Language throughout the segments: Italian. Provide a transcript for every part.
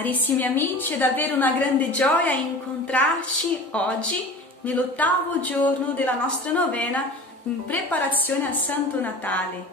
Carissimi amici, è davvero una grande gioia incontrarci oggi nell'ottavo giorno della nostra novena in preparazione al Santo Natale.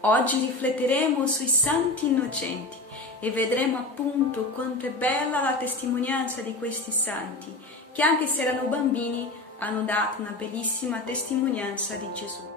Oggi rifletteremo sui santi innocenti e vedremo appunto quanto è bella la testimonianza di questi santi, che anche se erano bambini hanno dato una bellissima testimonianza di Gesù.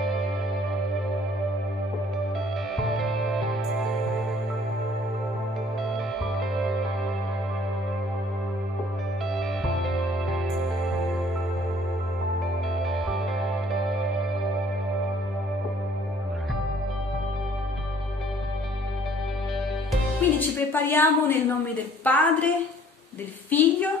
Quindi ci prepariamo nel nome del Padre, del Figlio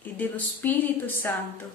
e dello Spirito Santo.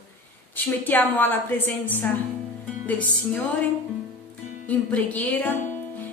Ci mettiamo alla presenza del Signore in preghiera,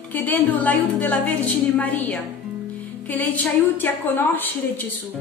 chiedendo l'aiuto della Vergine Maria, che lei ci aiuti a conoscere Gesù,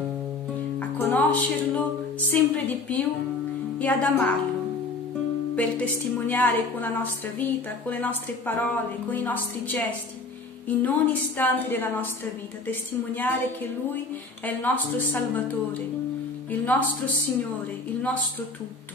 a conoscerlo sempre di più e ad amarlo, per testimoniare con la nostra vita, con le nostre parole, con i nostri gesti in ogni istante della nostra vita, testimoniare che Lui è il nostro Salvatore, il nostro Signore, il nostro tutto.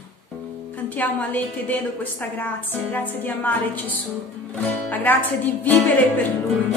Cantiamo a Lei chiedendo questa grazia, la grazia di amare Gesù, la grazia di vivere per Lui,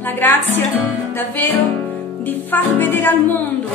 la grazia davvero di far vedere al mondo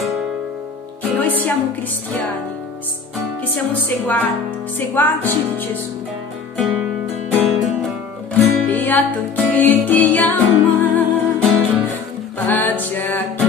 che noi siamo cristiani, che siamo seguaci, di Gesù. Beato chi ti ama, pace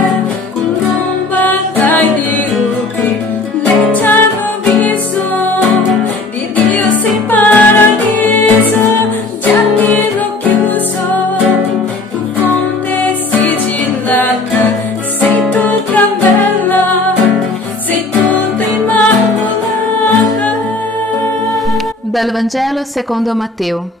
Dal Vangelo secondo Matteo.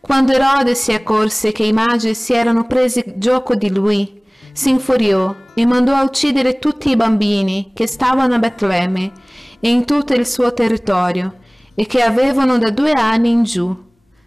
Quando Erode si accorse che i magi si erano presi gioco di lui, si infuriò e mandò a uccidere tutti i bambini che stavano a Betlemme e in tutto il suo territorio e che avevano da due anni in giù,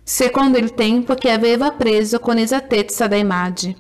secondo il tempo che aveva preso con esattezza dai magi.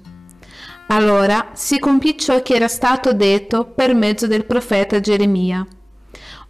Allora si compì ciò che era stato detto per mezzo del profeta Geremia.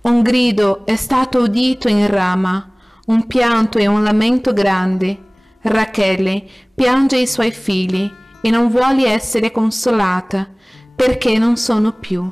Un grido è stato udito in Rama, un pianto e un lamento grande. Rachele piange i suoi figli e non vuole essere consolata perché non sono più.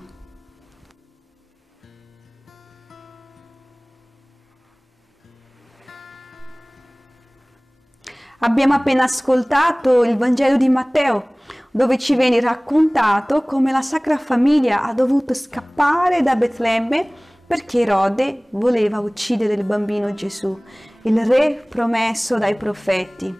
Abbiamo appena ascoltato il Vangelo di Matteo, dove ci viene raccontato come la Sacra Famiglia ha dovuto scappare da Betlemme perché Erode voleva uccidere il bambino Gesù, il re promesso dai profeti.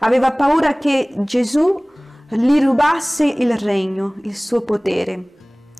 Aveva paura che Gesù gli rubasse il regno, il suo potere.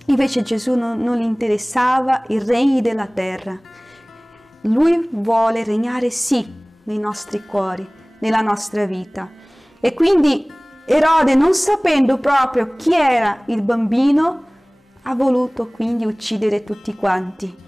Invece Gesù non, non gli interessava i regni della terra. Lui vuole regnare sì nei nostri cuori, nella nostra vita. E quindi Erode, non sapendo proprio chi era il bambino, ha voluto quindi uccidere tutti quanti.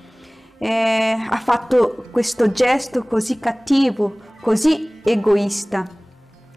Eh, ha fatto questo gesto così cattivo, così egoista.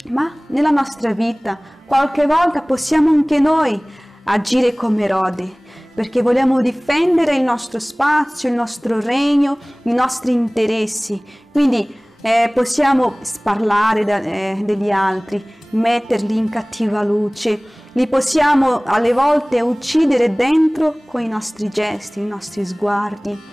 Ma nella nostra vita qualche volta possiamo anche noi agire come Erode, perché vogliamo difendere il nostro spazio, il nostro regno, i nostri interessi. Quindi eh, possiamo parlare da, eh, degli altri, metterli in cattiva luce, li possiamo alle volte uccidere dentro con i nostri gesti, i nostri sguardi,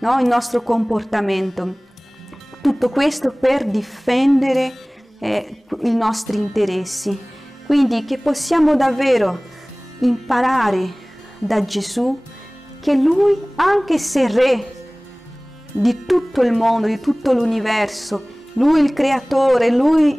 no? il nostro comportamento. Tutto questo per difendere eh, i nostri interessi. Quindi che possiamo davvero imparare da Gesù che lui, anche se re di tutto il mondo, di tutto l'universo, lui il creatore, lui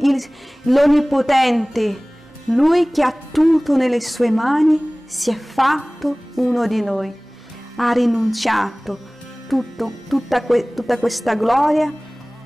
l'onnipotente, lui che ha tutto nelle sue mani, si è fatto uno di noi, ha rinunciato tutto, tutta, que, tutta questa gloria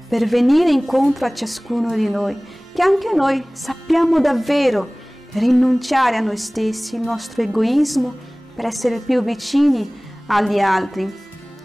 per venire incontro a ciascuno di noi, che anche noi sappiamo davvero rinunciare a noi stessi, il nostro egoismo, per essere più vicini agli altri,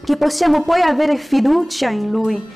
che possiamo poi avere fiducia in Lui.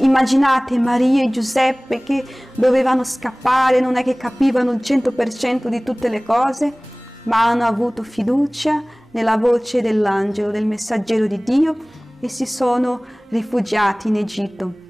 Immaginate Maria e Giuseppe che dovevano scappare, non è che capivano il 100% di tutte le cose, ma hanno avuto fiducia nella voce dell'angelo, del messaggero di Dio e si sono rifugiati in Egitto.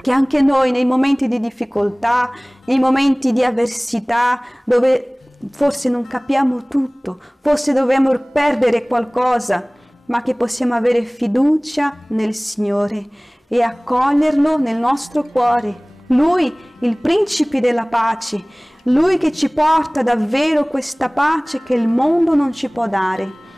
Che anche noi nei momenti di difficoltà, nei momenti di avversità, dove forse non capiamo tutto, forse dobbiamo perdere qualcosa, ma che possiamo avere fiducia nel Signore e accoglierlo nel nostro cuore. Lui, il principe della pace, lui che ci porta davvero questa pace che il mondo non ci può dare.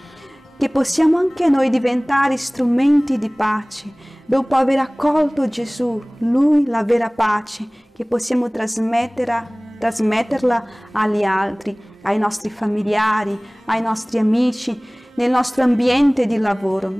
Che possiamo anche noi diventare strumenti di pace, dopo aver accolto Gesù, lui la vera pace, che possiamo trasmetterla, agli altri, ai nostri familiari, ai nostri amici, nel nostro ambiente di lavoro.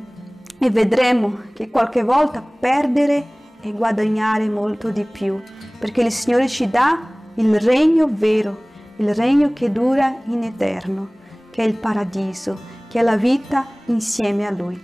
E vedremo che qualche volta perdere e guadagnare molto di più, perché il Signore ci dà il regno vero, il regno che dura in eterno, che è il paradiso, che è la vita insieme a Lui.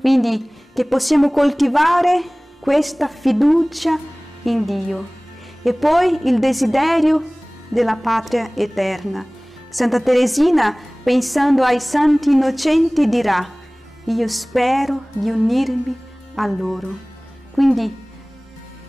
Quindi che possiamo coltivare questa fiducia in Dio e poi il desiderio della patria eterna. Santa Teresina pensando ai santi innocenti dirà, io spero di unirmi a loro. Quindi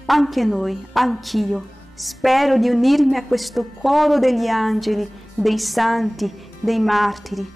anche noi, anch'io, spero di unirmi a questo coro degli angeli, dei santi, dei martiri,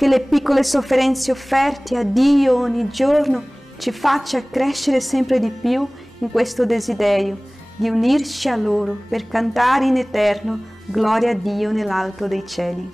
che le piccole sofferenze offerte a Dio ogni giorno ci faccia crescere sempre di più in questo desiderio di unirci a loro per cantare in eterno gloria a Dio nell'alto dei cieli.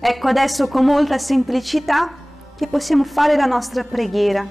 Ecco adesso con molta semplicità che possiamo fare la nostra preghiera,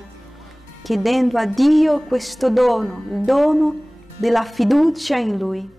chiedendo a Dio questo dono, il dono della fiducia in Lui.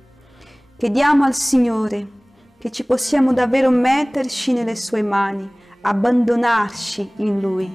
Chiediamo al Signore che ci possiamo davvero metterci nelle sue mani, abbandonarci in Lui,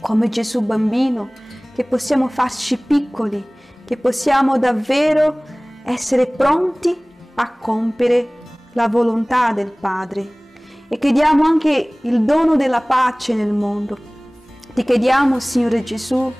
come Gesù bambino, che possiamo farci piccoli, che possiamo davvero essere pronti a compiere la volontà del Padre e chiediamo anche il dono della pace nel mondo. Ti chiediamo, Signore Gesù,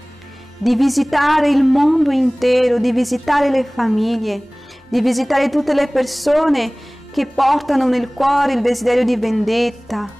di visitare il mondo intero, di visitare le famiglie, di visitare tutte le persone che portano nel cuore il desiderio di vendetta.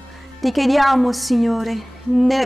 Ti chiediamo, Signore,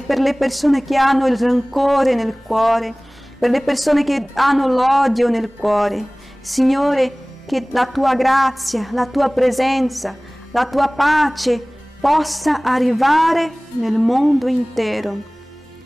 per le persone che hanno il rancore nel cuore, per le persone che hanno l'odio nel cuore. Signore, che la tua grazia, la tua presenza, la tua pace possa arrivare nel mondo intero.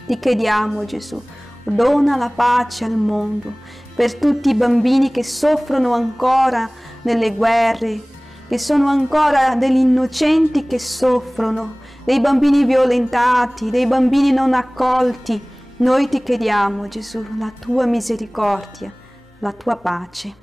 Ti chiediamo Gesù, dona la pace al mondo per tutti i bambini che soffrono ancora nelle guerre, che sono ancora degli innocenti che soffrono, dei bambini violentati, dei bambini non accolti. Noi ti chiediamo Gesù la tua misericordia, la tua pace.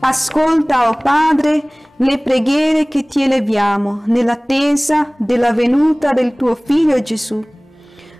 Ascolta, o oh Padre, le preghiere che ti eleviamo nell'attesa della venuta del tuo Figlio Gesù.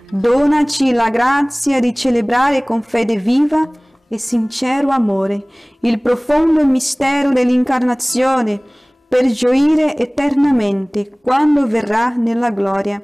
Donaci la grazia di celebrare con fede viva e sincero amore il profondo mistero dell'incarnazione per gioire eternamente quando verrà nella gloria.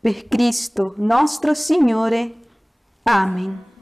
Per Cristo nostro Signore. Amen.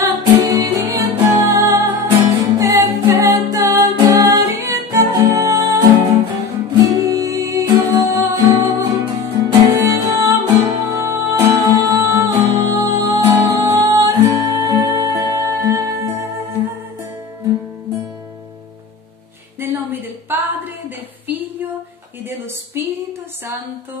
Figlio